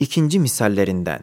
ikinci misallerinden.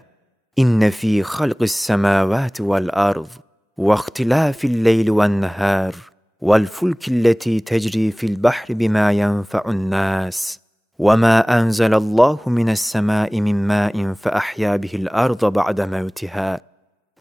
İnne fi halqis semawati vel ard ve ihtilafil leyli ven nahar vel fulki lleti tecri fil bahri bima yenfa'un nas ve ma enzelallahu mines semai min ma'in fa ahya bihil ard ba'de mevtiha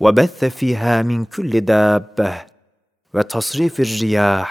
ve bethe fiha min kulli dabbeh ve tasrifir riyah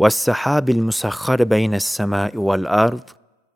ve sahabil musahhar beyne's semai vel ard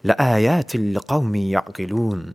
لايات لقوم يعقلون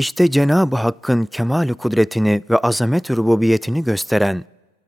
İşte Cenab-ı Hakk'ın kemal kudretini ve azamet rububiyetini gösteren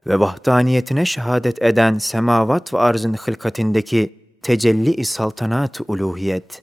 ve vahdaniyetine şehadet eden semavat ve arzın hılkatindeki tecelli-i saltanat-ı uluhiyet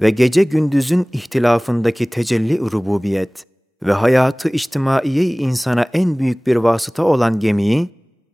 ve gece gündüzün ihtilafındaki tecelli rububiyet ve hayatı içtimaiye insana en büyük bir vasıta olan gemiyi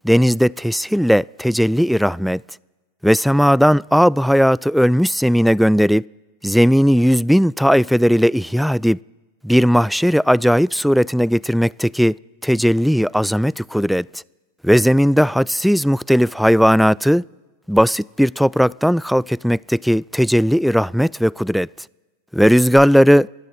denizde teshille tecelli rahmet ve semadan ab hayatı ölmüş zemine gönderip zemini yüz bin taifeler ile ihya edip bir mahşeri acayip suretine getirmekteki tecelli azameti kudret ve zeminde hadsiz muhtelif hayvanatı basit bir topraktan halk etmekteki tecelli rahmet ve kudret ve rüzgarları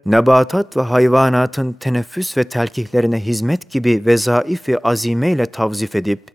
nebatat ve hayvanatın teneffüs ve telkihlerine hizmet gibi vezaif-i azime ile tavzif edip,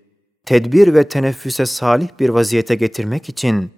tedbir ve teneffüse salih bir vaziyete getirmek için,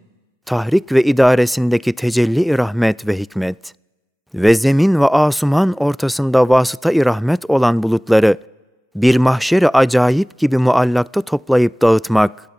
tahrik ve idaresindeki tecelli rahmet ve hikmet ve zemin ve asuman ortasında vasıta-i rahmet olan bulutları bir mahşeri acayip gibi muallakta toplayıp dağıtmak,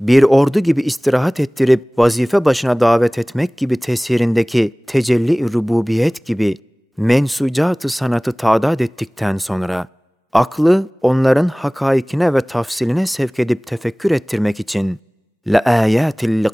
bir ordu gibi istirahat ettirip vazife başına davet etmek gibi tesirindeki tecelli rububiyet gibi mensucat-ı sanatı tadat ettikten sonra, aklı onların hakaikine ve tafsiline sevk edip tefekkür ettirmek için la ayatil li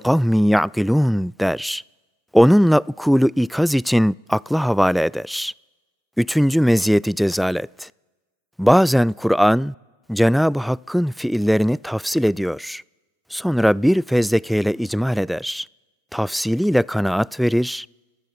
der.'' Onunla ukulu ikaz için akla havale eder. Üçüncü meziyeti cezalet. Bazen Kur'an, Cenab-ı Hakk'ın fiillerini tafsil ediyor. Sonra bir fezlekeyle icmal eder. Tafsiliyle kanaat verir,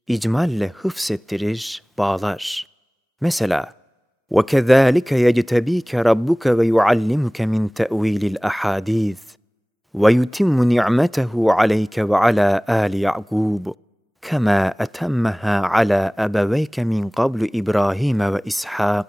icmalle hıfsettirir, bağlar. Mesela, وَكَذَٰلِكَ يَجْتَب۪يكَ رَبُّكَ وَيُعَلِّمُكَ مِنْ تَأْو۪يلِ الْأَحَادِيثِ وَيُتِمُّ نِعْمَتَهُ عَلَيْكَ وَعَلَى آلِ يَعْقُوبَ كَمَا أَتَمَّهَا عَلَى أَبَوَيْكَ مِنْ قَبْلُ إِبْرَاهِيمَ وَإِسْحَاقَ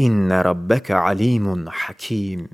اِنَّ رَبَّكَ عَلِيمٌ حَكِيمٌ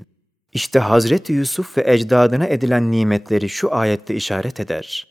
İşte Hazreti Yusuf ve ecdadına edilen nimetleri şu ayette işaret eder.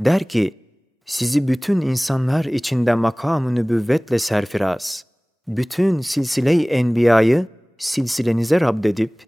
Der ki, sizi bütün insanlar içinde makam-ı nübüvvetle serfiraz, bütün silsile-i enbiyayı silsilenize rabdedip,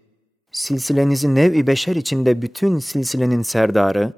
silsilenizi nev-i beşer içinde bütün silsilenin serdarı,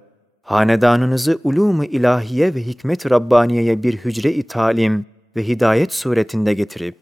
hanedanınızı ulûm-u ilahiye ve hikmet Rabbaniye'ye bir hücre-i talim ve hidayet suretinde getirip,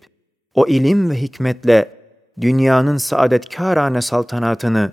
o ilim ve hikmetle dünyanın saadetkârane saltanatını,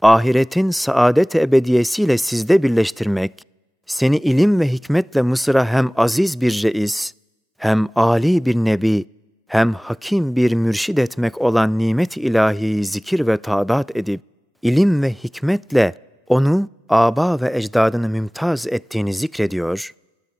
ahiretin saadet ebediyesiyle sizde birleştirmek, seni ilim ve hikmetle Mısır'a hem aziz bir reis, hem âli bir nebi, hem hakim bir mürşid etmek olan nimet ilahiyi zikir ve tadat edip, ilim ve hikmetle onu aba ve ecdadını mümtaz ettiğini zikrediyor.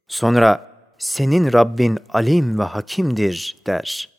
Sonra senin Rabbin alim ve hakimdir der.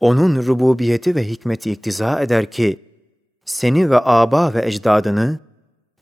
Onun rububiyeti ve hikmeti iktiza eder ki, seni ve aba ve ecdadını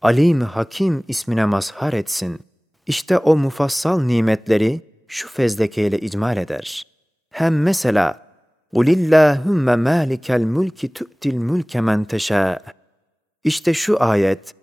alim hakim ismine mazhar etsin. İşte o mufassal nimetleri şu fezlekeyle icmal eder. Hem mesela قُلِ اللّٰهُمَّ مَالِكَ الْمُلْكِ تُؤْتِ الْمُلْكَ مَنْ تَشَاءُ İşte şu ayet,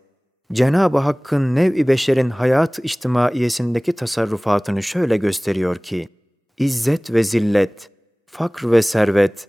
Cenab-ı Hakk'ın nev-i beşerin hayat içtimaiyesindeki tasarrufatını şöyle gösteriyor ki, İzzet ve zillet, fakr ve servet,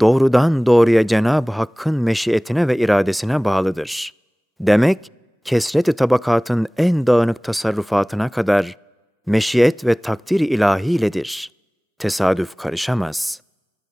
doğrudan doğruya Cenab-ı Hakk'ın meşiyetine ve iradesine bağlıdır. Demek, kesret-i tabakatın en dağınık tasarrufatına kadar meşiyet ve takdir ilahiyledir. Tesadüf karışamaz.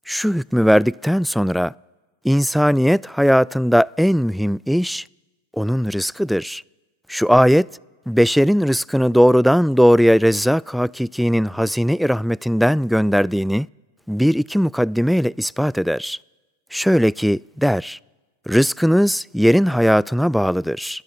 Şu hükmü verdikten sonra, insaniyet hayatında en mühim iş, onun rızkıdır. Şu ayet, beşerin rızkını doğrudan doğruya Rezzak Hakiki'nin hazine-i rahmetinden gönderdiğini bir iki mukaddime ile ispat eder. Şöyle ki der, rızkınız yerin hayatına bağlıdır.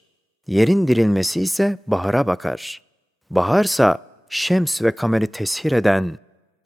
Yerin dirilmesi ise bahara bakar. Baharsa şems ve kameri teshir eden,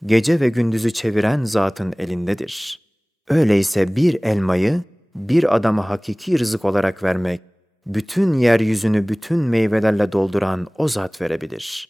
gece ve gündüzü çeviren zatın elindedir. Öyleyse bir elmayı bir adama hakiki rızık olarak vermek, bütün yeryüzünü bütün meyvelerle dolduran o zat verebilir.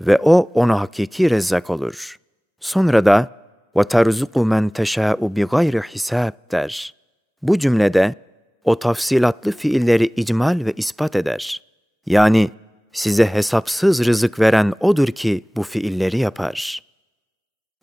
Ve o ona hakiki rezzak olur. Sonra da وَتَرْزُقُ مَنْ تَشَاءُ بِغَيْرِ hisab der. Bu cümlede o tafsilatlı fiilleri icmal ve ispat eder. Yani size hesapsız rızık veren odur ki bu fiilleri yapar.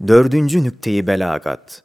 Dördüncü nükteyi belagat.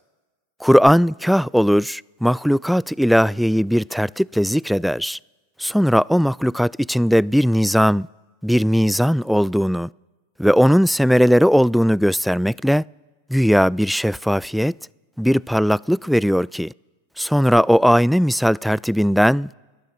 Kur'an kah olur, mahlukat ilahiyeyi bir tertiple zikreder. Sonra o mahlukat içinde bir nizam, bir mizan olduğunu ve onun semereleri olduğunu göstermekle güya bir şeffafiyet, bir parlaklık veriyor ki, sonra o ayna misal tertibinden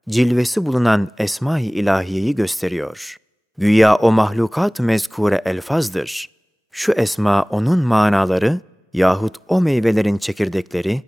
cilvesi bulunan esma-i ilahiyeyi gösteriyor. Güya o mahlukat mezkure elfazdır. Şu esma onun manaları yahut o meyvelerin çekirdekleri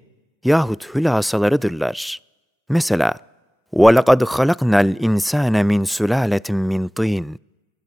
yahut hülasalarıdırlar. Mesela وَلَقَدْ خَلَقْنَا الْاِنْسَانَ مِنْ سُلَالَةٍ مِنْ طِينٍ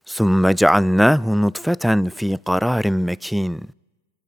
ثُمَّ جَعَلْنَاهُ نُطْفَةً فِي قَرَارٍ مَك۪ينٍ.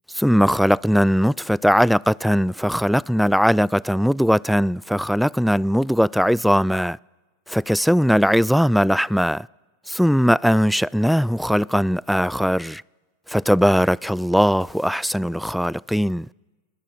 ثم خلقنا النطفة علقة فخلقنا العلقة مضغة فخلقنا المضغة عظاما فكسونا العظام لحما ثم أنشأناه خلقا آخر. فَتَبَارَكَ اللّٰهُ أَحْسَنُ الْخَالِقِينَ.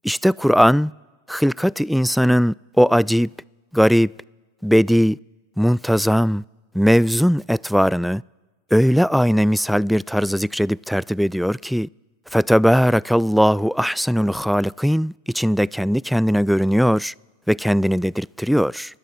İşte Kur'an, hılkat-ı insanın o acip, garip, bedi, muntazam, mevzun etvarını öyle ayna misal bir tarzda zikredip tertip ediyor ki fetebârekallâhu ahsenul hâlikîn içinde kendi kendine görünüyor ve kendini dedirttiriyor.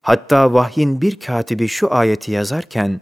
Hatta vahyin bir katibi şu ayeti yazarken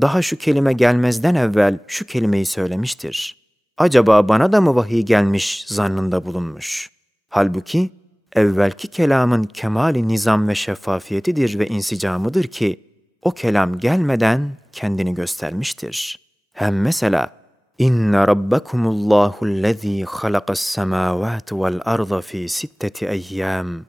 daha şu kelime gelmezden evvel şu kelimeyi söylemiştir. Acaba bana da mı vahiy gelmiş zannında bulunmuş? Halbuki evvelki kelamın kemali nizam ve şeffafiyetidir ve insicamıdır ki o kelam gelmeden kendini göstermiştir. Hem mesela İnne rabbakumullahu allazî halakas semâvâti vel arda fî sitteti eyyâm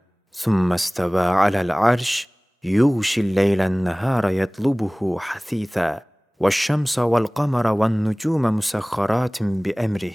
ثُمَّ اسْتَوَى عَلَى الْعَرْشِ يغشي الليل النهار يطلبه حثيثا والشمس والقمر والنجوم مسخرات بأمره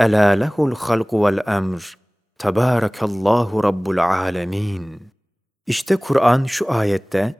ألا له الخلق والأمر Tebârekallahu Rabbul Alemin. İşte Kur'an şu ayette,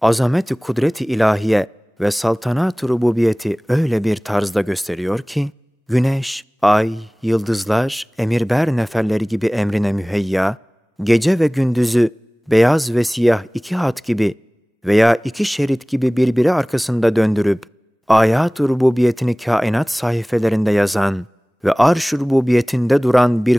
azameti kudreti ilahiye ve saltanat-ı rububiyeti öyle bir tarzda gösteriyor ki, güneş, ay, yıldızlar, emirber neferleri gibi emrine müheyya, gece ve gündüzü beyaz ve siyah iki hat gibi veya iki şerit gibi birbiri arkasında döndürüp, ayat-ı rububiyetini kainat sayfelerinde yazan, ve arş rububiyetinde duran bir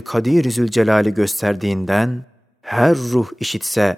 Kadir-i Zülcelal'i gösterdiğinden, her ruh işitse,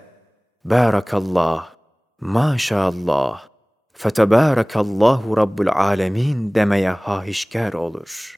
Barakallah, Maşallah, Fetebarakallahu Rabbul Alemin demeye hahişkar olur.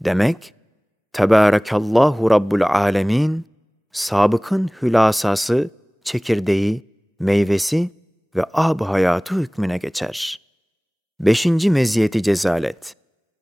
Demek, Tebarakallahu Rabbul Alemin, sabıkın hülasası, çekirdeği, meyvesi ve ab hayatı hükmüne geçer. Beşinci meziyeti cezalet.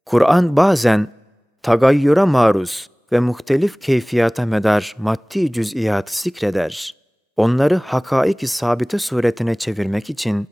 Kur'an bazen tagayyura maruz ve muhtelif keyfiyata medar maddi cüz'iyatı zikreder. Onları hakaik-i sabite suretine çevirmek için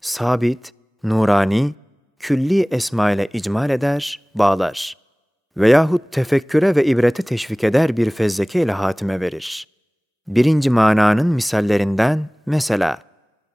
sabit, nurani, külli esma ile icmal eder, bağlar veyahut tefekküre ve ibrete teşvik eder bir fezleke ile hatime verir. Birinci mananın misallerinden mesela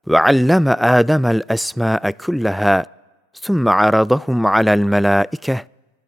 وَعَلَّمَ آدَمَ الْأَسْمَاءَ كُلَّهَا ثُمَّ عَرَضَهُمْ عَلَى الْمَلَائِكَةِ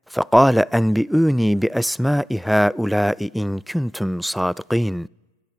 فَقَالَ أَنْبِئُونِي بِأَسْمَاءِ هَؤُلَاءِ إِنْ كُنْتُمْ صَادِقِينَ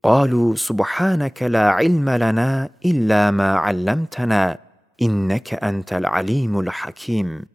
قالوا سبحانك لا علم لنا إلا ما علمتنا إنك أنت العليم الحكيم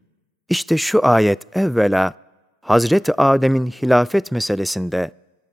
İşte şu ayet evvela Hazreti Adem'in hilafet meselesinde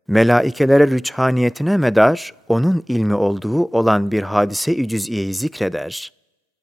melaikelere rüçhaniyetine medar onun ilmi olduğu olan bir hadise-i cüz'iyeyi zikreder.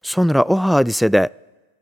Sonra o hadisede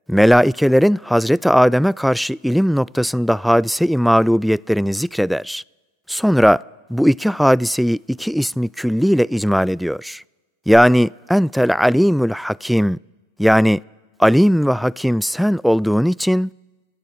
melaikelerin Hazreti Adem'e karşı ilim noktasında hadise-i mağlubiyetlerini zikreder. Sonra bu iki hadiseyi iki ismi külliyle icmal ediyor. Yani entel alimul hakim yani alim ve hakim sen olduğun için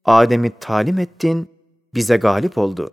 Adem'i talim ettin, bize galip oldu.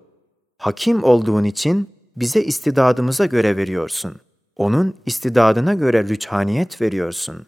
Hakim olduğun için bize istidadımıza göre veriyorsun. Onun istidadına göre rüçhaniyet veriyorsun.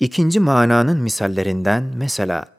İkinci mananın misallerinden mesela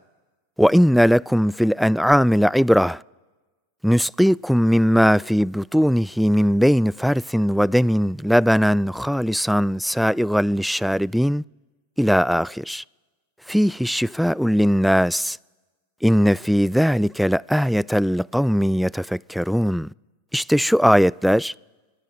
وَاِنَّ لَكُمْ فِي الْاَنْعَامِ لَعِبْرَةً نُسْقِيكُمْ مِمَّا فِي بُطُونِهِ مِنْ بَيْنِ فَرْثٍ وَدَمٍ لَبَنًا خَالِصًا سَائِغًا لِلشَّارِبِينَ إلى آخر فيه شفاء للناس İnne fî zâlike le âyeten li kavmin yetefekkerûn. İşte şu ayetler,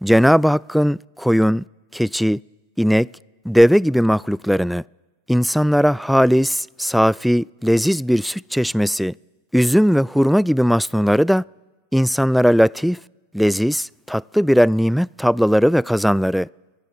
Cenab-ı Hakk'ın koyun, keçi, inek, deve gibi mahluklarını, insanlara halis, safi, leziz bir süt çeşmesi, üzüm ve hurma gibi masnuları da insanlara latif, leziz, tatlı birer nimet tablaları ve kazanları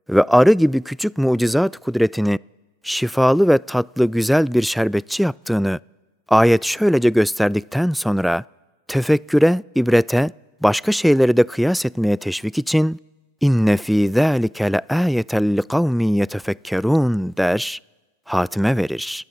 ve arı gibi küçük mucizat kudretini şifalı ve tatlı güzel bir şerbetçi yaptığını ayet şöylece gösterdikten sonra tefekküre, ibrete, başka şeyleri de kıyas etmeye teşvik için inne fî zâlike le âyeten li yetefekkerûn der, hatime verir.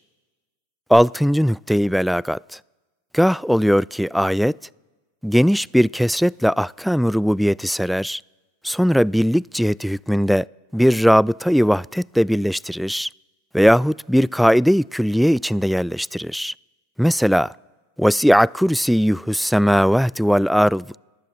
Altıncı nükteyi belagat. Gah oluyor ki ayet, geniş bir kesretle ahkam-ı rububiyeti serer, sonra birlik ciheti hükmünde bir rabıtayı vahdetle birleştirir veyahut bir kaide-i külliye içinde yerleştirir. Mesela, وَسِعَ كُرْسِيُّهُ السَّمَاوَاتِ وَالْأَرْضِ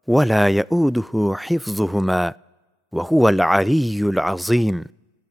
وَلَا يَؤُودُهُ حِفْظُهُمَا وَهُوَ الْعَلِيُّ الْعَظِيمُ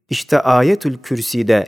İşte ayetül kürside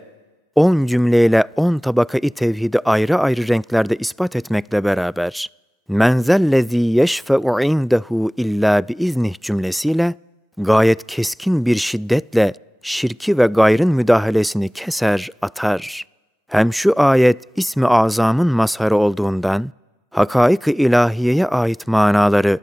on cümleyle on tabakayı tevhidi ayrı ayrı renklerde ispat etmekle beraber men zellezî yeşfe'u indehu illa biiznih cümlesiyle gayet keskin bir şiddetle şirki ve gayrın müdahalesini keser, atar. Hem şu ayet ismi azamın mazharı olduğundan, hakaik-ı ilahiyeye ait manaları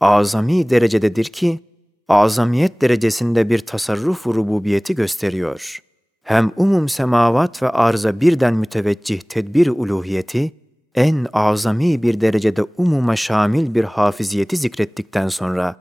azami derecededir ki, azamiyet derecesinde bir tasarruf rububiyeti gösteriyor. Hem umum semavat ve arza birden müteveccih tedbir uluhiyeti, en azami bir derecede umuma şamil bir hafiziyeti zikrettikten sonra,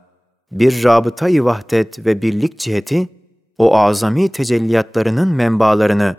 bir rabıtayı vahdet ve birlik ciheti, o azami tecelliyatlarının menbalarını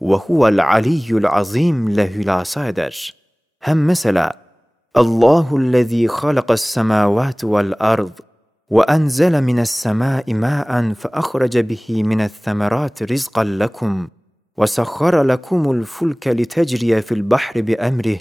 ve huvel aliyyul azim ile hülasa eder. Hem mesela Allahu lezî halakas semâvâti vel وأنزل من السماء ماء فأخرج به من الثمرات رزقا لكم وسخر لكم الفلك لتجري في البحر بأمره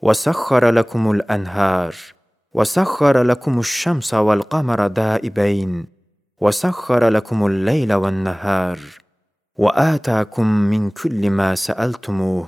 وسخر لكم الأنهار وسخر لكم الشمس والقمر دائبين وسخر لكم الليل والنهار وآتاكم من كل ما سألتموه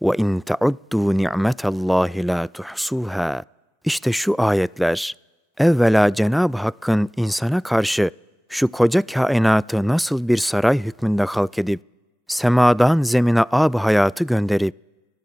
وإن تعدوا نعمة الله لا تحصوها. Işte إيه ayetler. Evvela Cenab-ı Hakk'ın insana karşı şu koca kainatı nasıl bir saray hükmünde halk edip semadan zemine ab hayatı gönderip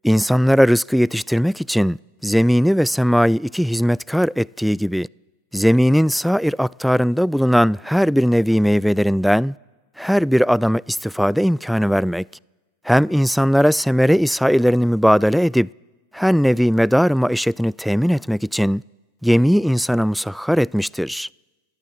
insanlara rızkı yetiştirmek için zemini ve semayı iki hizmetkar ettiği gibi zeminin sair aktarında bulunan her bir nevi meyvelerinden her bir adama istifade imkanı vermek, hem insanlara semere isailerini mübadele edip her nevi medar maişetini temin etmek için gemiyi insana musahhar etmiştir.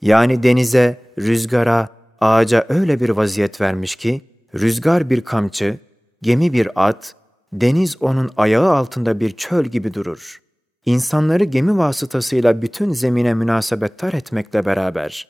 Yani denize, rüzgara, ağaca öyle bir vaziyet vermiş ki, rüzgar bir kamçı, gemi bir at, deniz onun ayağı altında bir çöl gibi durur.'' insanları gemi vasıtasıyla bütün zemine münasebettar etmekle beraber,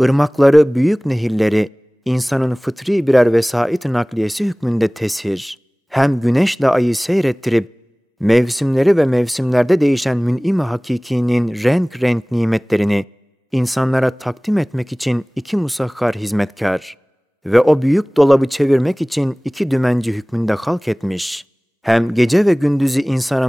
ırmakları, büyük nehirleri insanın fıtri birer vesait nakliyesi hükmünde tesir, hem güneşle ayı seyrettirip, mevsimleri ve mevsimlerde değişen mün'im hakikinin renk renk nimetlerini insanlara takdim etmek için iki musahhar hizmetkar ve o büyük dolabı çevirmek için iki dümenci hükmünde halk etmiş, hem gece ve gündüzü insana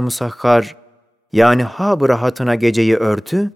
musahhar yani hab rahatına geceyi örtü,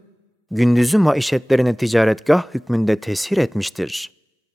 gündüzü maişetlerine ticaretgah hükmünde tesir etmiştir.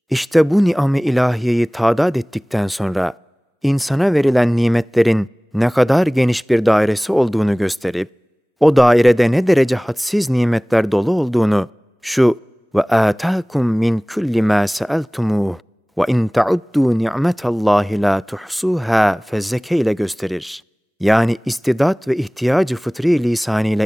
İşte bu ni'am-ı ilahiyeyi tadat ettikten sonra, insana verilen nimetlerin ne kadar geniş bir dairesi olduğunu gösterip, o dairede ne derece hadsiz nimetler dolu olduğunu, şu ve atakum min kulli ma sa'altumuh ve in ta'uddu ni'metallahi la tuhsuha fezzeke ile gösterir.'' Yani istidat ve ihtiyacı fıtri lisanıyla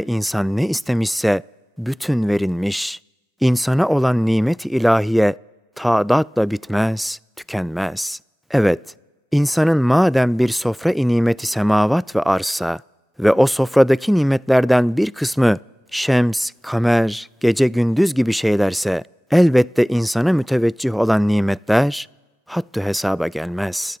insan ne istemişse bütün verilmiş. İnsana olan nimet ilahiye taadatla bitmez, tükenmez. Evet, insanın madem bir sofra-i nimeti semavat ve arsa ve o sofradaki nimetlerden bir kısmı şems, kamer, gece gündüz gibi şeylerse elbette insana müteveccih olan nimetler hattı hesaba gelmez.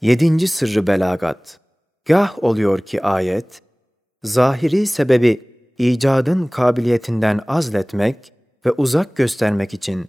Yedinci sırrı belagat Gah oluyor ki ayet, zahiri sebebi icadın kabiliyetinden azletmek ve uzak göstermek için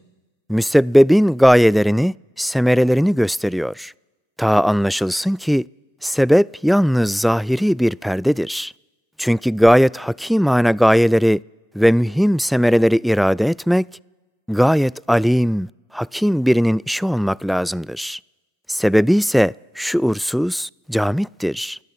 müsebbebin gayelerini, semerelerini gösteriyor. Ta anlaşılsın ki sebep yalnız zahiri bir perdedir. Çünkü gayet hakimane gayeleri ve mühim semereleri irade etmek, gayet alim, hakim birinin işi olmak lazımdır. Sebebi ise şuursuz, camittir.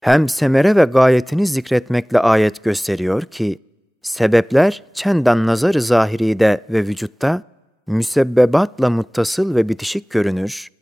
Hem semere ve gayetini zikretmekle ayet gösteriyor ki, sebepler çendan nazar-ı zahiride ve vücutta müsebbebatla muttasıl ve bitişik görünür.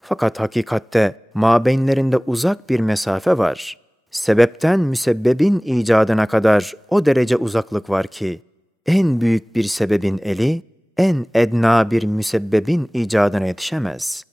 Fakat hakikatte mabeynlerinde uzak bir mesafe var. Sebepten müsebbebin icadına kadar o derece uzaklık var ki, en büyük bir sebebin eli, en edna bir müsebbebin icadına yetişemez.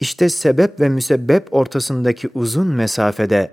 İşte sebep ve müsebbep ortasındaki uzun mesafede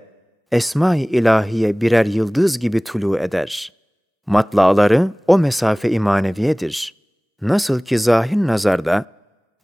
Esma-i İlahiye birer yıldız gibi tulu eder. Matlaları o mesafe imaneviyedir. Nasıl ki zahir nazarda,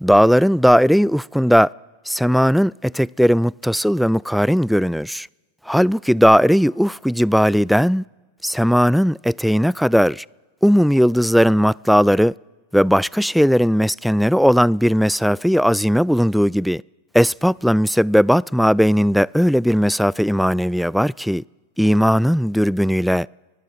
dağların daire-i ufkunda semanın etekleri muttasıl ve mukarin görünür. Halbuki daire-i ufku cibaliden semanın eteğine kadar umum yıldızların matlaları ve başka şeylerin meskenleri olan bir mesafeyi azime bulunduğu gibi, esbabla müsebbebat mabeyninde öyle bir mesafe imaneviye var ki, imanın dürbünüyle,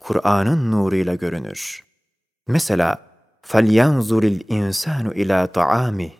Kur'an'ın nuruyla görünür. Mesela, فَلْيَنْظُرِ الْاِنْسَانُ اِلَى طَعَامِهِ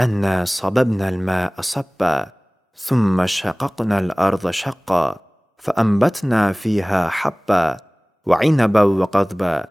اَنَّا صَبَبْنَا الْمَاءَ صَبًّا ثُمَّ شَقَقْنَا الْأَرْضَ شَقًّا فَأَنْبَتْنَا فِيهَا حَبًّا وَعِنَبًا وَقَضْبًا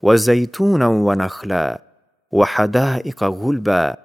وَزَيْتُونًا وَنَخْلًا وحدائق غلبا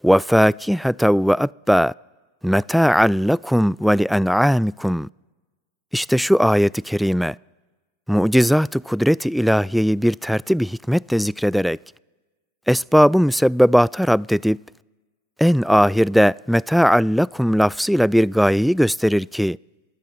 وفاكهة وأبا متاعا لكم ولأنعامكم. İşte şu ayeti kerime, mucizat-ı kudret-i ilahiyeyi bir tertib-i hikmetle zikrederek, esbabı müsebbebata rabdedip, en ahirde meta'allakum lafzıyla bir gayeyi gösterir ki,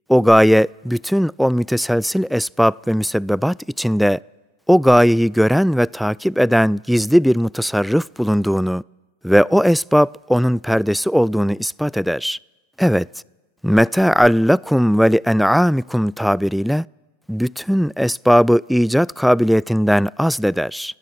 o gaye bütün o müteselsil esbab ve müsebbebat içinde o gayeyi gören ve takip eden gizli bir mutasarrıf bulunduğunu ve o esbab onun perdesi olduğunu ispat eder. Evet, meta'allakum ve li en'amikum tabiriyle bütün esbabı icat kabiliyetinden azleder.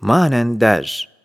Manen der,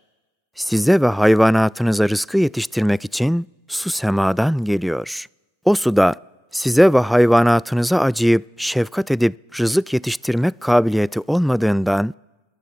size ve hayvanatınıza rızkı yetiştirmek için su semadan geliyor. O suda size ve hayvanatınıza acıyıp şefkat edip rızık yetiştirmek kabiliyeti olmadığından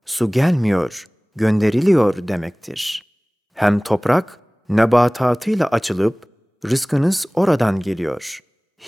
su gelmiyor, gönderiliyor demektir. Hem toprak nebatatıyla açılıp rızkınız oradan geliyor.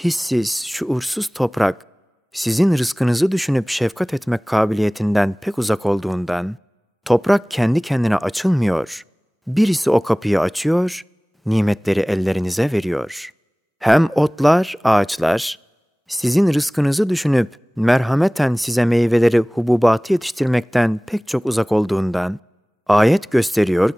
Hissiz, şuursuz toprak sizin rızkınızı düşünüp şefkat etmek kabiliyetinden pek uzak olduğundan toprak kendi kendine açılmıyor. Birisi o kapıyı açıyor, nimetleri ellerinize veriyor.'' Hem otlar, ağaçlar, sizin rızkınızı düşünüp merhameten size meyveleri, hububatı yetiştirmekten pek çok uzak olduğundan, ayet gösteriyor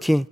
ki,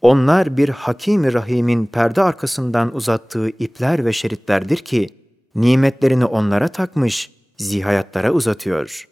onlar bir hakim Rahim'in perde arkasından uzattığı ipler ve şeritlerdir ki, nimetlerini onlara takmış, zihayatlara uzatıyor.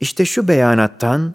İşte şu beyanattan,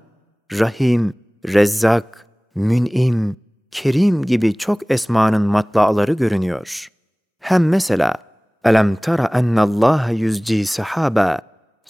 Rahim, Rezzak, Mün'im, Kerim gibi çok esmanın matlaları görünüyor.'' Hem mesela أَلَمْ تَرَ أَنَّ اللّٰهَ يُزْجِي سَحَابًا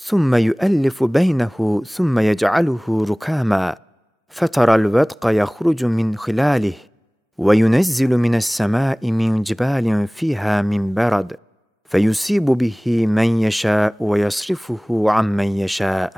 ثُمَّ يُؤَلِّفُ بَيْنَهُ ثُمَّ يَجْعَلُهُ رُكَامًا فَتَرَى الْوَدْقَ يَخْرُجُ مِنْ خِلَالِهِ وَيُنَزِّلُ مِنَ السَّمَاءِ مِنْ جِبَالٍ فِيهَا مِنْ بَرَدٍ فيصيب به من يشاء ويصرفه عن من يشاء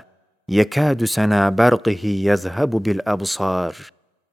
يكاد سنا برقه يذهب بالأبصار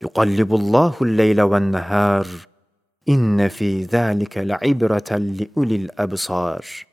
يقلب الله الليل والنهار fî zâlike le'ibreten li ulil absar.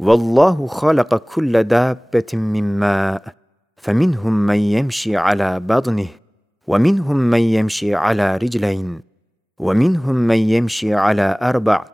Vallahu halaka kulle dabbetin min mâ. فمنهم من يمشي على بطنه ومنهم من يمشي على رجلين ومنهم من يمشي على أربع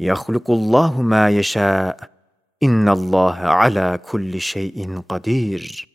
يخلق الله ما يشاء إن الله على كل şeyin kadir.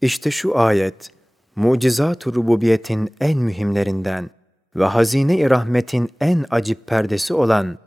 İşte şu ayet, mucizat-ı rububiyetin en mühimlerinden ve hazine-i rahmetin en acip perdesi olan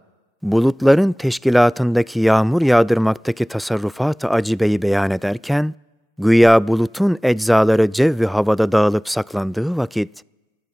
bulutların teşkilatındaki yağmur yağdırmaktaki tasarrufat-ı acibeyi beyan ederken, güya bulutun eczaları cevvi havada dağılıp saklandığı vakit,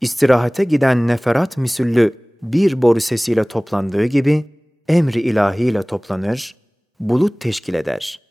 istirahate giden neferat misüllü bir boru sesiyle toplandığı gibi, emri ilahiyle toplanır, bulut teşkil eder.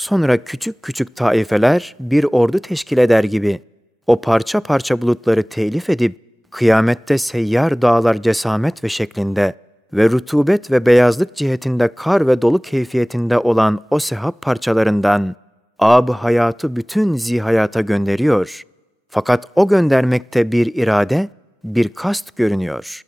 Sonra küçük küçük taifeler bir ordu teşkil eder gibi, o parça parça bulutları telif edip, kıyamette seyyar dağlar cesamet ve şeklinde ve rutubet ve beyazlık cihetinde kar ve dolu keyfiyetinde olan o sehap parçalarından ab hayatı bütün zihayata gönderiyor. Fakat o göndermekte bir irade, bir kast görünüyor.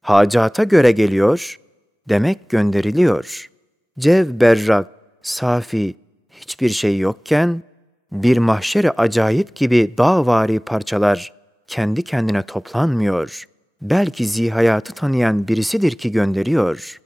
Hacata göre geliyor, demek gönderiliyor. Cev berrak, safi, hiçbir şey yokken, bir mahşeri acayip gibi dağvari parçalar kendi kendine toplanmıyor. Belki zihayatı tanıyan birisidir ki gönderiyor.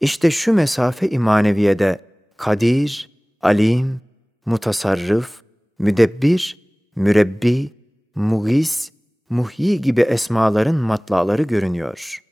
İşte şu mesafe imaneviyede kadir, alim, mutasarrıf, müdebbir, mürebbi, mugis, muhyi gibi esmaların matlaları görünüyor.''